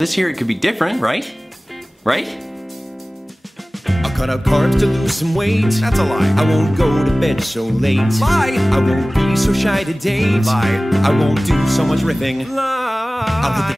This year it could be different, right? Right? I'll cut out carbs to lose some weight. That's a lie. I won't go to bed so late. Lie. I won't be so shy to date. Lie. I won't do so much riffing. Lie. I'll